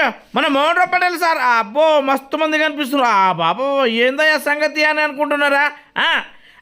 అయ్యో మన మోహన్ పటేల్ సార్. అబ్బో మస్తు మంది కనిపిస్తున్నారు. ఆ బాబో ఏందయ్యా సంగతి అని అనుకుంటున్నారా?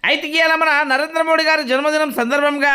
అయితే ఇవాళ మన నరేంద్ర మోడీ గారి జన్మదినం సందర్భంగా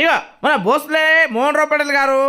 ఇగో మన భోస్లే మోహన్ రావు పటేల్ గారు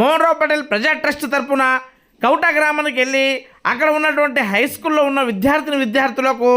మోహన్ రావు పటేల్ ప్రజా ట్రస్ట్ తరపున కౌటా గ్రామానికి వెళ్ళి అక్కడ ఉన్నటువంటి హై స్కూల్లో ఉన్న విద్యార్థిని విద్యార్థులకు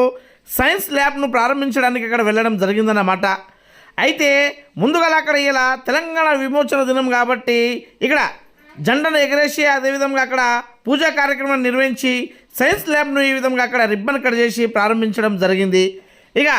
సైన్స్ ల్యాబ్ను ప్రారంభించడానికి అక్కడ వెళ్ళడం జరిగిందన్నమాట. అయితే ముందుగా అక్కడ ఇలా తెలంగాణ విమోచన దినం కాబట్టి ఇక్కడ జెండను ఎగరేసి అదేవిధంగా అక్కడ పూజా కార్యక్రమం నిర్వహించి సైన్స్ ల్యాబ్ను ఈ విధంగా అక్కడ రిబ్బన్ కట్ చేసి ప్రారంభించడం జరిగింది. ఇక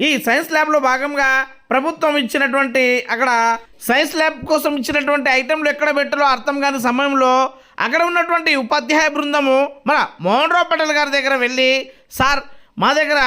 ఈ సైన్స్ ల్యాబ్లో భాగంగా ప్రభుత్వం ఇచ్చినటువంటి అక్కడ సైన్స్ ల్యాబ్ కోసం ఇచ్చినటువంటి ఐటెంలు ఎక్కడ పెట్టాలో అర్థం కాని సమయంలో అక్కడ ఉన్నటువంటి ఉపాధ్యాయ బృందము మన మోహన్ రావు పటేల్ గారి దగ్గర వెళ్ళి సార్ మా దగ్గర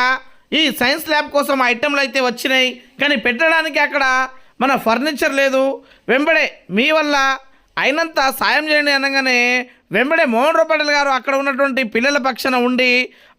ఈ సైన్స్ ల్యాబ్ కోసం ఐటెంలు అయితే వచ్చినాయి కానీ పెట్టడానికి అక్కడ మన ఫర్నిచర్ లేదు. వెంబడే మీ వల్ల అయినంత సాయం చేయండి అనగానే వెంబడే మోహన్ రూపాయలు గారు అక్కడ ఉన్నటువంటి పిల్లల పక్షాన ఉండి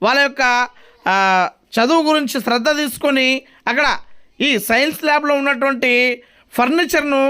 వాళ్ళ యొక్క చదువు గురించి శ్రద్ధ తీసుకొని అక్కడ ఈ సైన్స్ ల్యాబ్లో ఉన్నటువంటి ఫర్నిచర్ను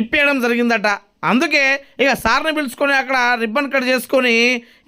ఇప్పేయడం జరిగిందట. అందుకే ఇక సార్ని పిలుచుకొని అక్కడ రిబ్బన్ కట్ చేసుకొని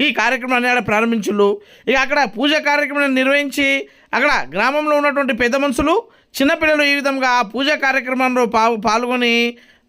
ఈ కార్యక్రమాన్ని అక్కడ ప్రారంభించుళ్ళు. ఇక అక్కడ పూజ కార్యక్రమాన్ని నిర్వహించి అక్కడ గ్రామంలో ఉన్నటువంటి పెద్ద మనుషులు చిన్నపిల్లలు ఈ విధంగా ఆ కార్యక్రమంలో పా పాల్గొని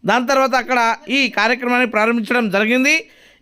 దాని తర్వాత అక్కడ ఈ కార్యక్రమాన్ని ప్రారంభించడం జరిగింది.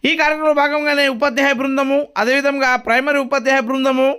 ఈ కార్యక్రమంలో భాగంగానే ఉపాధ్యాయ బృందము అదేవిధంగా ప్రైమరీ ఉపాధ్యాయ బృందము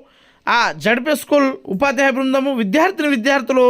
ఆ జడ్పీ స్కూల్ ఉపాధ్యాయ బృందము విద్యార్థిని విద్యార్థులు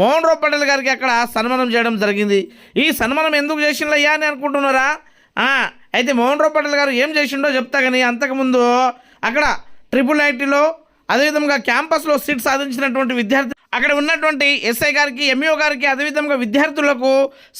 మోహన్ రావు పటేల్ గారికి అక్కడ సన్మానం చేయడం జరిగింది. ఈ సన్మానం ఎందుకు చేసిండయ్యా అని అనుకుంటున్నారా? అయితే మోహన్ రావు పటేల్ గారు ఏం చేసిండో చెప్తా కానీ అంతకుముందు అక్కడ ట్రిపుల్ ఐటీలో అదేవిధంగా క్యాంపస్లో సీట్ సాధించినటువంటి విద్యార్థి అక్కడ ఉన్నటువంటి ఎస్ఐ గారికి ఎంఈఓ గారికి అదేవిధంగా విద్యార్థులకు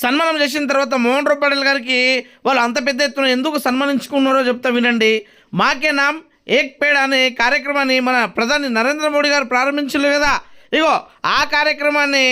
సన్మానం చేసిన తర్వాత మోహన్ రావు పటేల్ గారికి వాళ్ళు అంత పెద్ద ఎత్తున ఎందుకు సన్మానించుకున్నారో చెప్తా వినండి. మాకే నామ్ ఏక్ పేడ్ అనే కార్యక్రమాన్ని మన ప్రధాని నరేంద్ర మోడీ గారు ప్రారంభించలేదు కదా. ఇగో ఆ కార్యక్రమాన్ని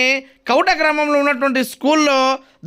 కౌట గ్రామంలో ఉన్నటువంటి స్కూల్లో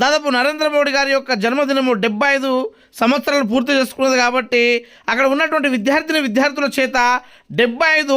దాదాపు నరేంద్ర మోడీ గారి యొక్క జన్మదినము డెబ్బై ఐదు సంవత్సరాలు పూర్తి చేసుకున్నది కాబట్టి అక్కడ ఉన్నటువంటి విద్యార్థిని విద్యార్థుల చేత డెబ్బై ఐదు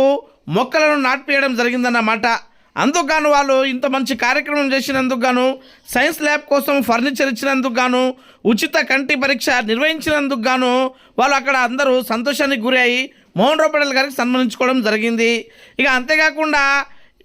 మొక్కలను నాటిపేయడం జరిగిందన్నమాట. అందుకు గాను వాళ్ళు ఇంత మంచి కార్యక్రమం చేసినందుకు గాను సైన్స్ ల్యాబ్ కోసం ఫర్నిచర్ ఇచ్చినందుకు గాను ఉచిత కంటి పరీక్ష నిర్వహించినందుకు గాను వాళ్ళు అక్కడ అందరూ సంతోషానికి గురి అయి మోహన్ రావు పటేల్ గారికి సన్మానించుకోవడం జరిగింది. ఇక అంతేకాకుండా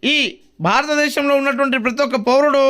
ఈ భారతదేశంలో ఉన్నటువంటి ప్రతి ఒక్క పౌరుడు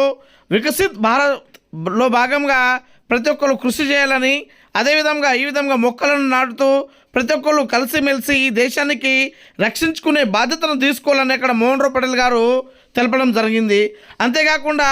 వికసిత్ భారత్లో భాగంగా ప్రతి ఒక్కరు కృషి చేయాలని అదేవిధంగా ఈ విధంగా మొక్కలను నాటుతూ ప్రతి ఒక్కరు కలిసిమెలిసి ఈ దేశానికి రక్షించుకునే బాధ్యతను తీసుకోవాలని అక్కడ మోహన్ రావు పటేల్ గారు తెలపడం జరిగింది. అంతేకాకుండా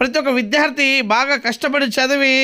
ప్రతి ఒక్క విద్యార్థి బాగా కష్టపడి చదివి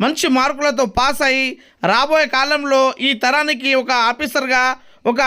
మంచి మార్కులతో పాస్ అయి రాబోయే కాలంలో ఈ తరానికి ఒక ఆఫీసర్గా ఒక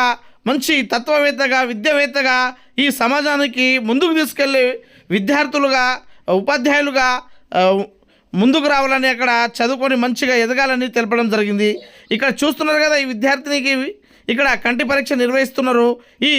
మంచి తత్వవేత్తగా విద్యావేత్తగా ఈ సమాజానికి ముందుకు తీసుకెళ్ళి విద్యార్థులుగా ఉపాధ్యాయులుగా ముందుకు రావాలని అక్కడ చదువుకొని మంచిగా ఎదగాలని తెలపడం జరిగింది. ఇక్కడ చూస్తున్నారు కదా ఈ విద్యార్థినికి ఇక్కడ కంటి పరీక్ష నిర్వహిస్తున్నారు. ఈ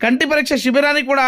కంటి పరీక్ష శిబిరాన్ని కూడా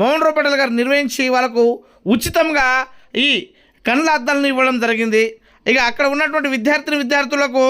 మోహన్ రావు పటేల్ గారు నిర్వహించి వాళ్ళకు ఉచితంగా ఈ కండ్ల అద్దాలను ఇవ్వడం జరిగింది. ఇక అక్కడ ఉన్నటువంటి విద్యార్థిని విద్యార్థులకు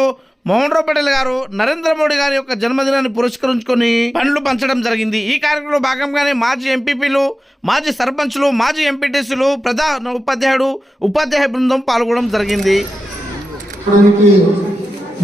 మోహన్ రావు పటేల్ గారు నరేంద్ర మోడీ గారి యొక్క జన్మదినాన్ని పురస్కరించుకొని పండ్లు పంచడం జరిగింది. ఈ కార్యక్రమంలో భాగంగానే మాజీ ఎంపీపీలు మాజీ సర్పంచ్లు మాజీ ఎంపీటీసీలు ప్రధాన ఉపాధ్యాయుడు ఉపాధ్యాయ బృందం పాల్గొనడం జరిగింది.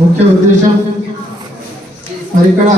ముఖ్య ఉద్దేశం మరి ఇక్కడ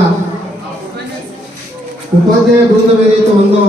ఉపాధ్యాయ బృందం ఏదైతే ఉందో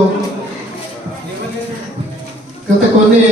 గత కొన్ని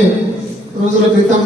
రోజుల క్రితం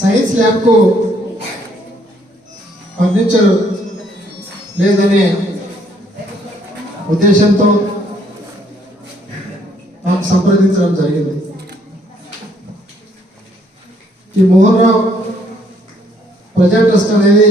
సైన్స్ ల్యాబ్కు ఫర్నిచర్ లేదనే ఉద్దేశంతో మాకు సంప్రదించడం జరిగింది. ఈ మోహన్ రావు ప్రజా ట్రస్ట్ అనేది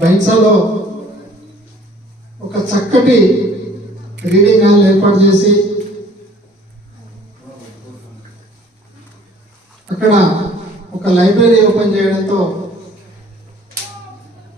బహింసలో ఒక చక్కటి రీడింగ్ హాల్ ఏర్పాటు చేసి అక్కడ ఒక లైబ్రరీ ఓపెన్ చేయడంతో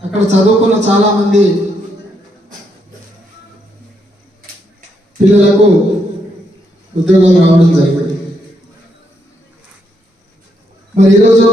అక్కడ చదువుకున్న చాలామంది పిల్లలకు ఉద్యోగాలు రావడం జరిగింది. మరి ఈరోజు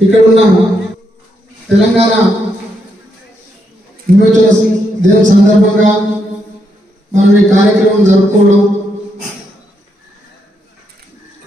ఇక్కడ ఉన్న తెలంగాణ విమోచన దినం సందర్భంగా మనం ఈ కార్యక్రమం జరుపుకోవడం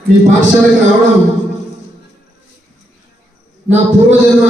మీ పాఠశాలకు రావడం నా పూర్వజన్మ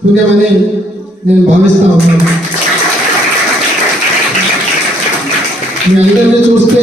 పుణ్యమని నేను భావిస్తా ఉన్నాను. మీ అందరినీ చూస్తే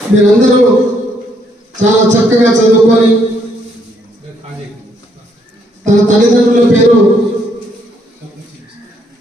మీరందరూ చాలా చక్కగా చదువుకొని తన తల్లిదండ్రుల పేరు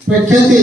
ప్రఖ్యాతి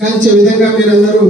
కాంచే విధంగా మీరందరూ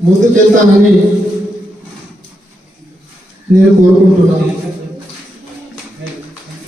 ముందుకెళ్తానని నేను కోరుకుంటున్నాను.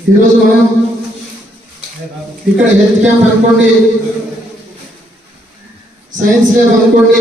ఈరోజు మనం ఇక్కడ హెల్త్ క్యాంప్ అనుకోండి సైన్స్ ల్యాబ్ అనుకోండి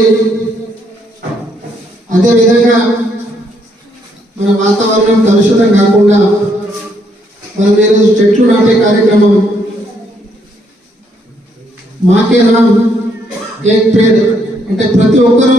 అదేవిధంగా మన వాతావరణం కలుషితం కాకుండా మనం ఈరోజు చెట్లు నాటే కార్యక్రమం మాకే నామ్ ఏక్ పేడ్ అంటే ప్రతి ఒక్కరూ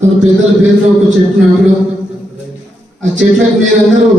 పెద్దల పేరులో ఒక చెట్టు నాటడం ఆ చెట్లకు మీరందరూ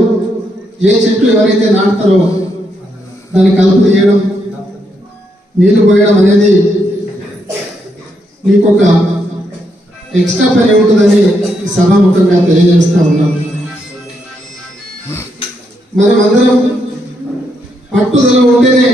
ఏ చెట్లు ఎవరైతే నాటుతారో దాన్ని కలుపు తీయడం నీళ్ళు పోయడం అనేది మీకు ఒక ఎక్స్ట్రా పని ఉంటుందని సభాముఖంగా తెలియజేస్తా ఉన్నాం. మనం అందరం పట్టుదల ఉంటేనే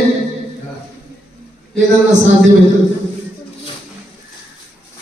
ఏదన్నా సాధ్యమవుతుంది.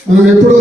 మనం ఎప్పుడు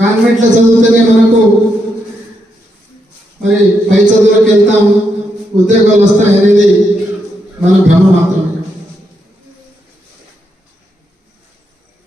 కాన్వెంట్లో చదివితేనే మనకు మరి పై చదువులకు వెళ్తాం ఉద్యోగాలు వస్తాయి అనేది మన భ్రమ మాత్రమే.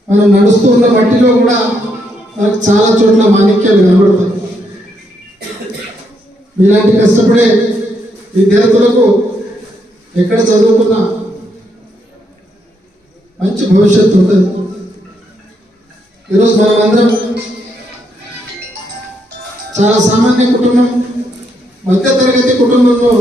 మనం నడుస్తూ ఉన్న మట్టిలో కూడా మనకు చాలా చోట్ల మాణిక్యాలు కనబడతాయి. మీలాంటి కష్టపడే విద్యార్థులకు ఎక్కడ చదువుకున్నా మంచి భవిష్యత్తు ఉంటుంది. ఈరోజు మనం అందరం చాలా సామాన్య కుటుంబం మధ్యతరగతి కుటుంబంలో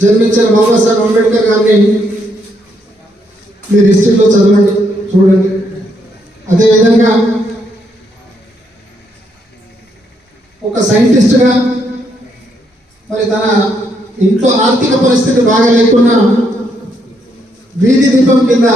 జన్మించిన బాబాసాహెబ్ అంబేద్కర్ గారిని మీరు హిస్టరీలో చదవండి చూడండి. అదేవిధంగా ఒక సైంటిస్ట్గా మరి తన ఇంట్లో ఆర్థిక పరిస్థితి బాగా లేకున్నా వీధి దీపం కింద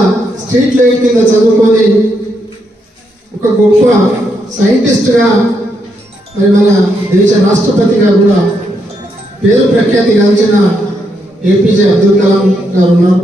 స్ట్రీట్ లైట్ కింద చదువుకొని ఒక గొప్ప సైంటిస్ట్గా మరి మన దేశ రాష్ట్రపతిగా కూడా పేరు ప్రఖ్యాతి గాంచిన ఏపీజే అబ్దుల్ కలాం గారు ఉన్నారు.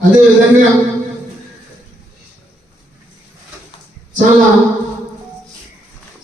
అదేవిధంగా చాలా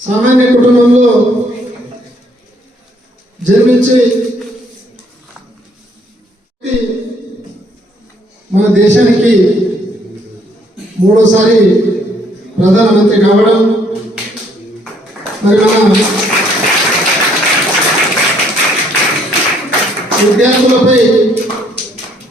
సామాన్య కుటుంబంలో జన్మించి మన దేశానికి మూడోసారి ప్రధానమంత్రి కావడం విద్యార్థులపై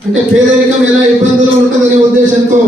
అంటే పేదరికం ఎలా ఇబ్బందులు ఉంటుందనే ఉద్దేశంతో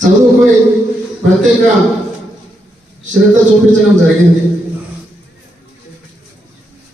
చదువుపై ప్రత్యేక శ్రద్ధ చూపించడం జరిగింది.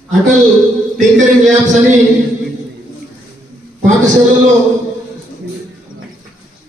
అటల్ టింకరింగ్ ల్యాబ్స్ అని పాఠశాలలో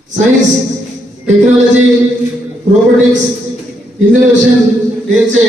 సైన్స్ టెక్నాలజీ రోబోటిక్స్ ఇన్నోవేషన్ నేర్చే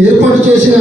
ఏర్పాటు చేసిన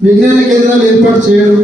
విజ్ఞాన కేంద్రాలు ఏర్పాటు చేయడం.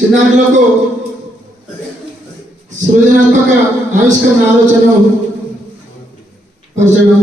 చిన్నారులకు సృజనాత్మక ఆవిష్కరణ ఆలోచన పరచడం.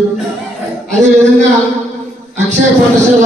అదేవిధంగా అక్షయ పాఠశాల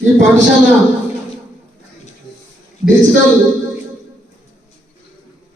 ఈ పాఠశాల డిజిటల్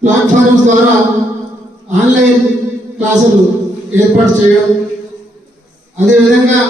ప్లాట్ఫామ్స్ ద్వారా ఆన్లైన్ క్లాసులు ఏర్పాటు చేయడం అదేవిధంగా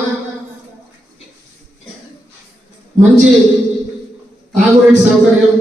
మంచి తాగునీటి సౌకర్యం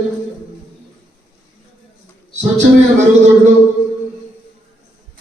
స్వచ్ఛమైన మరుగుదొడ్లు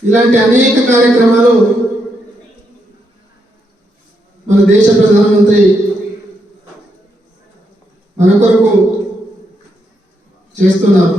ఇలాంటి అనేక కార్యక్రమాలు మన దేశ ప్రధానమంత్రి మన కొరకు చేస్తున్నారు.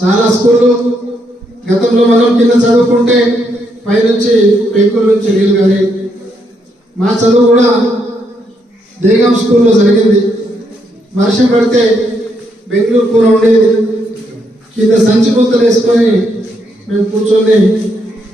చాలా స్కూళ్ళు గతంలో మనం కింద చదువుకుంటే పైనుంచి పెంకుల నుంచి నీళ్ళు కానీ మా చదువు కూడా దేగం స్కూల్లో జరిగింది. వర్షం పడితే బెంగళూరు కూర ఉండేది. కింద సంచి ముద్దలు వేసుకొని మేము కూర్చొని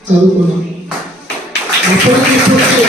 చదువుకున్నాం. అప్పటికి ఇప్పటికి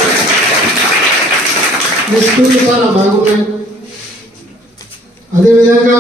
మీ స్కూళ్ళు చాలా బాగున్నాయి అదేవిధంగా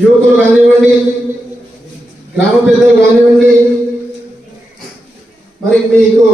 యువకులు కానివ్వండి గ్రామ పెద్దలు కానివ్వండి మరి మీకు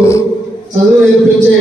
చదువు నేర్పించే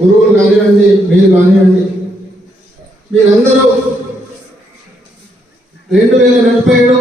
గురువులు కానివ్వండి మీరు కానివ్వండి మీరందరూ రెండు వేల నలభై ఏడు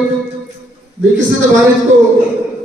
వికసిత భారత్కు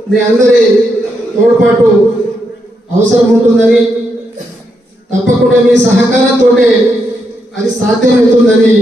మీ అందరి తోడ్పాటు అవసరం ఉంటుందని తప్పకుండా మీ సహకారంతో అది సాధ్యమవుతుందని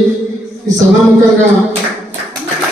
ఈ సభాముఖంగా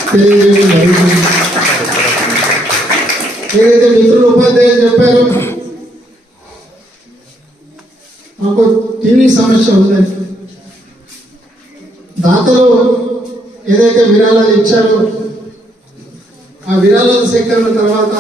తెలియజేయడం జరుగుతుంది ఏదైతే మిత్రులు ఉపాధ్యాయులు చెప్పారో మాకు టీవీ సమస్య ఉంది. దాతలు ఏదైతే విరాళాలు ఇచ్చారో ఆ విరాళాల సేకరణ తర్వాత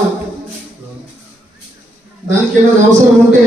దానికి ఏమైనా అవసరం ఉంటే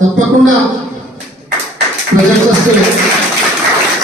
తప్పకుండా ప్రజా ట్రస్ట్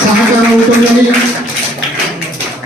సహకారం ఉంటుందని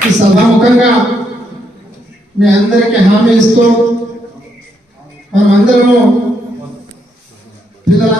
ఈ సభాముఖంగా మీ అందరికీ హామీ ఇస్తూ మనమందరము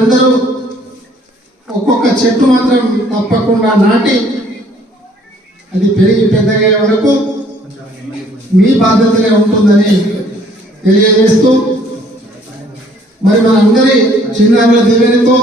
అందరూ ఒక్కొక్క చెట్టు మాత్రం తప్పకుండా నాటి అది పెరిగి పెద్దగయ్యే వరకు మీ బాధ్యతనే ఉంటుందని తెలియజేస్తూ మరి మనందరి చిన్నారుల దీవెనతో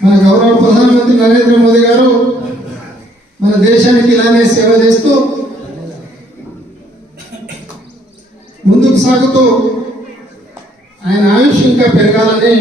మన గౌరవ ప్రధానమంత్రి నరేంద్ర మోదీ గారు మన దేశానికి ఇలానే సేవ చేస్తూ ముందుకు సాగుతూ ఆయన ఆయుష్ ఇంకా పెరగాలని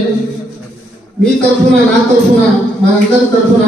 మీ తరఫున నా తరఫున మనందరి తరఫున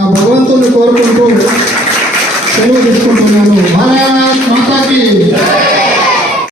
ఆ భగవంతుని కోరుకుంటూ సెలవు తీసుకుంటున్నాను. భారత్ మాతాకి.